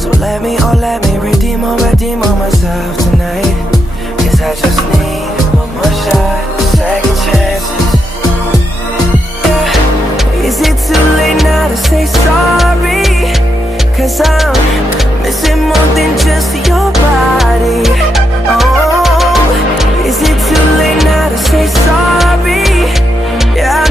So let me, oh let me redeem or redeem on myself tonight.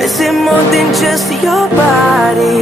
missing more than just your body.